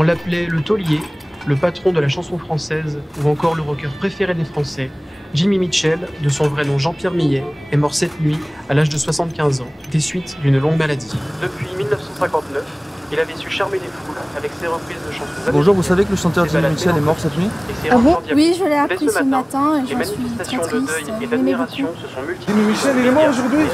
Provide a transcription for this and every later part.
On l'appelait le taulier, le patron de la chanson française ou encore le rocker préféré des Français. Jimmy Mitchell, de son vrai nom Jean-Pierre Millet, est mort cette nuit à l'âge de 75 ans, des suites d'une longue maladie. Depuis 1959, il avait su charmer les foules avec ses reprises de chansons. Bonjour, vous savez que le chanteur Jimmy Mitchell est mort cette nuit Ah bon Oui, je l'ai appris ce matin et les j'en suis très manifestations de triste. deuil et d'admiration beaucoup. se sont multipliées. Jimmy Mitchell, il est mort aujourd'hui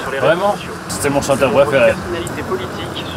Vraiment. C'était mon chanteur préféré.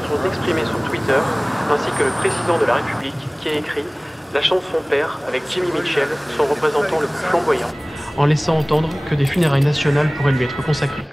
Sont exprimées sur Twitter, ainsi que le président de la République qui a écrit La chanson père avec Jimmy Mitchell, son représentant le plus flamboyant, en laissant entendre que des funérailles nationales pourraient lui être consacrées.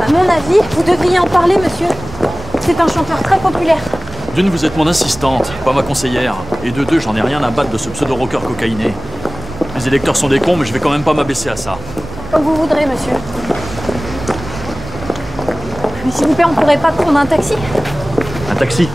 À mon avis, vous devriez en parler, monsieur. C'est un chanteur très populaire. D'une, vous êtes mon assistante, pas ma conseillère. Et de deux, j'en ai rien à battre de ce pseudo-rocker cocaïné. Les électeurs sont des cons, mais je vais quand même pas m'abaisser à ça. Comme vous voudrez, monsieur. Mais s'il vous plaît, on pourrait pas prendre un taxi? Un taxi?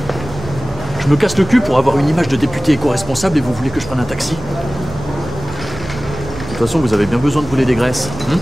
Je me casse le cul pour avoir une image de député éco-responsable et vous voulez que je prenne un taxi? De toute façon, vous avez bien besoin de brûler des graisses. hein?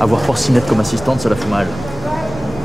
Avoir Porcinette comme assistante, ça la fout mal.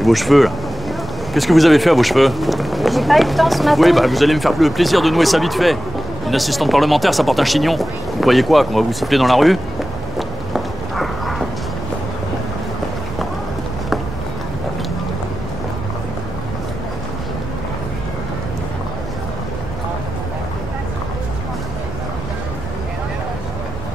Et vos cheveux, là? Qu'est-ce que vous avez fait à vos cheveux? J'ai pas eu le temps ce matin. Oui, bah vous allez me faire le plaisir de nouer ça vite fait. Une assistante parlementaire, ça porte un chignon. Vous croyez quoi Qu'on va vous siffler dans la rue?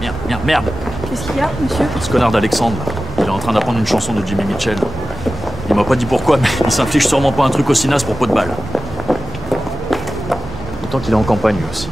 Merde, merde, merde Qu'est-ce qu'il y a, monsieur? Ce connard d'Alexandre, il est en train d'apprendre une chanson de Jimmy Mitchell. Il m'a pas dit pourquoi, mais il s'inflige sûrement pas un truc aussi naze pour pot de balle. Autant qu'il est en campagne lui aussi.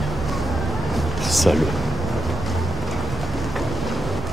Salaud.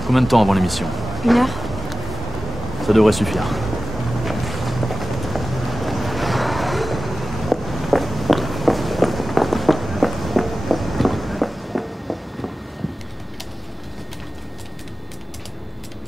Combien de temps avant l'émission Une heure. Ça devrait suffire.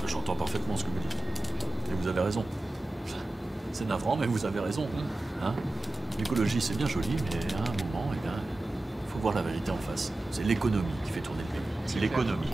J'entends parfaitement ce que vous dites. Et vous avez raison. C'est navrant, mais vous avez raison. Hein L'écologie, c'est bien joli, mais à un moment, eh bien, il faut voir la vérité en face. C'est l'économie qui fait tourner le pays. C'est l'économie.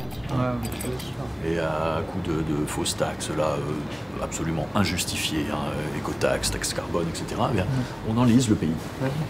Et à coup de, de fausses taxes, là, euh, absolument injustifiées, hein, écotaxes, taxes carbone, etc., eh bien, on enlise le pays.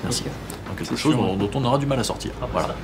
Merci. Dans quelque chose dont, dont on aura du mal à sortir. Voilà.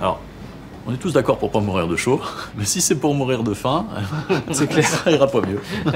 Alors, on est tous d'accord pour pas mourir de chaud, mais si c'est pour mourir de faim, C'est clair. ça ira pas mieux.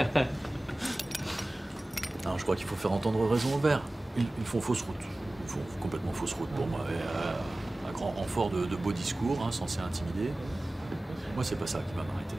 Je crois qu'il faut faire entendre raison au vert. Ils, ils font fausse route. Ils font complètement fausse route pour moi. Et, euh, un grand renfort de, de beaux discours, hein, censés intimider. Moi, c'est pas ça qui va m'arrêter.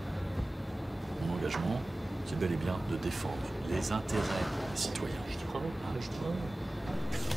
Mon engagement, c'est bel et bien de défendre les intérêts des citoyens.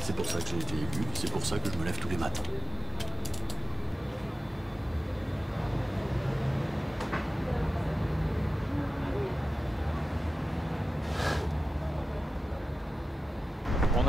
C'est pour ça que j'ai été élu, c'est pour ça que je me lève tous les matins.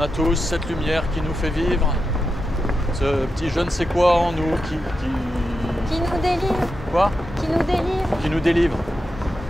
A tous cette lumière qui nous fait vivre, ce petit je ne sais quoi en nous qui. qui... Qui nous délivre Quoi? Qui nous délivre Qui nous délivre.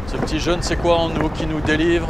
Ce petit je ne sais quoi en nous qui nous délivre,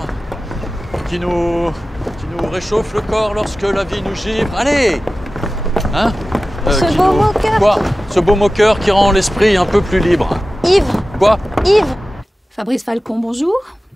qui nous. qui nous réchauffe le corps lorsque la vie nous givre. Allez Hein? Ce qui beau nous- moqueur. Quoi? Ce beau moqueur qui rend l'esprit un peu plus libre. Ivre Quoi? Ivre Fabrice Falcon, bonjour.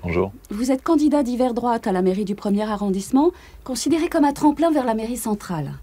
Bonjour. Vous êtes candidat d'hiver droite à la mairie du premier arrondissement, considéré comme un tremplin vers la mairie centrale.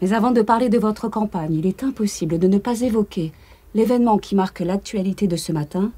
Mais avant de parler de votre campagne, il est impossible de ne pas évoquer l'événement qui marque l'actualité de ce matin.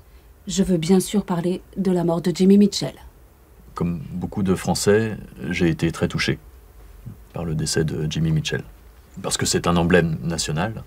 Je veux bien sûr parler de la mort de Jimmy Mitchell. Comme beaucoup de Français, j'ai été très touché par le décès de Jimmy Mitchell. Parce que c'est un emblème national,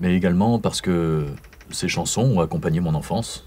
mais également parce que ses chansons ont accompagné mon enfance,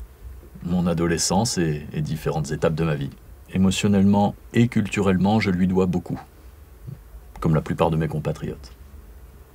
mon adolescence et, et différentes étapes de ma vie. Émotionnellement et culturellement, je lui dois beaucoup, comme la plupart de mes compatriotes.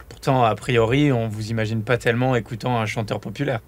Pourtant, a priori, on vous imagine pas tellement écoutant un chanteur populaire.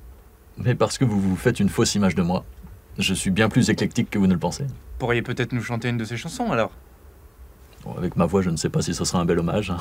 Mais parce que vous vous faites une fausse image de moi, je suis bien plus éclectique que vous ne le pensez. Pourriez peut-être nous chanter une de ses chansons alors? Bon, avec ma voix, je ne sais pas si ce sera un bel hommage. hein.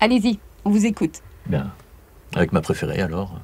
Allez-y, on vous écoute. Bien. Avec ma préférée alors.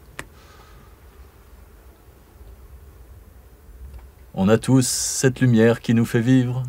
On a tous cette lumière qui nous fait vivre.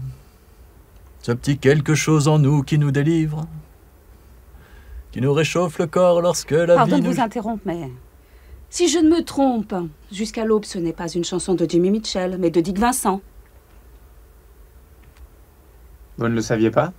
Ce petit quelque chose en nous qui nous délivre. qui nous réchauffe le corps lorsque la Pardon vie de nous... vous interrompre, mais si je ne me trompe, Jusqu'à l'aube, ce n'est pas une chanson de Jimmy Mitchell, mais de Dick Vincent. Vous ne le saviez pas?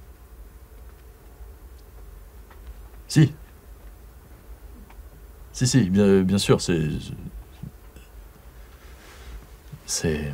Si. Si, si, bien, bien sûr, c'est. C'est.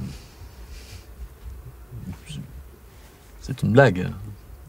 C'est une blague.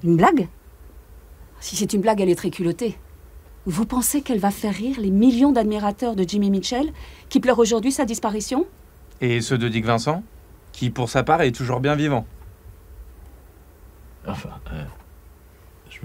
Une blague Si c'est une blague, elle est très culottée. Vous pensez qu'elle va faire rire les millions d'admirateurs de Jimmy Mitchell qui pleurent aujourd'hui sa disparition Et ceux de Dick Vincent Qui, pour sa part, est toujours bien vivant. Enfin, euh, je.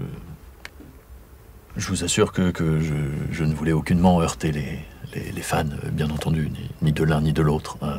Je vous assure que, que je, je ne voulais aucunement heurter les, les, les fans, euh, bien entendu, ni, ni de l'un ni de l'autre. Euh,